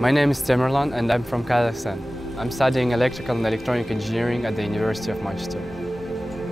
My name is Temirlan and I'm from Kazakhstan. I'm studying electrical and electronic engineering at the University of Manchester.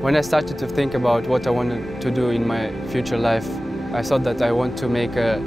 When I started to think about what I wanted to do in my future life, I thought that I want to make a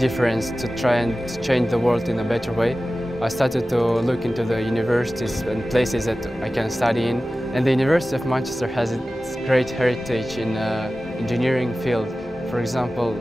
difference to try and change the world in a better way. I started to look into the universities and places that I can study in. And the University of Manchester has its great heritage in uh, engineering field. For example,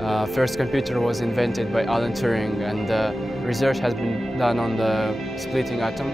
uh, first computer was invented by Alan Turing and uh, research has been done on the splitting atom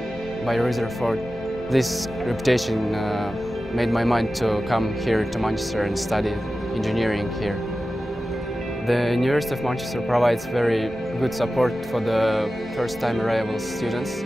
by Rutherford. This reputation uh, made my mind to come here to Manchester and study engineering here. The University of Manchester provides very good support for the first-time arrival students,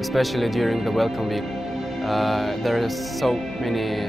especially during the welcome week. Uh, there are so many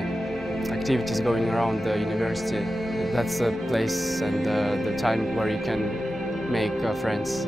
activities going around the university. That's the place and uh, the time where you can make uh, friends.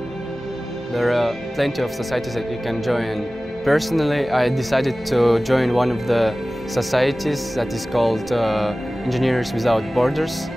There are plenty of societies that you can join. Personally, I decided to join one of the societies that is called uh, Engineers Without Borders,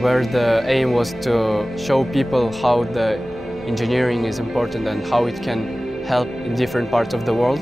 where the aim was to show people how the engineering is important and how it can help in different parts of the world.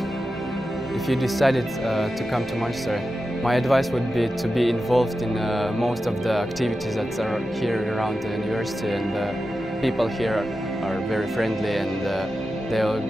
If you decided uh, to come to Manchester, my advice would be to be involved in uh, most of the activities that are here around the university and the people here are very friendly and uh, they'll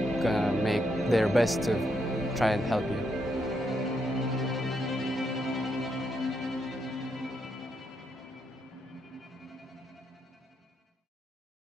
make their best to try and help you.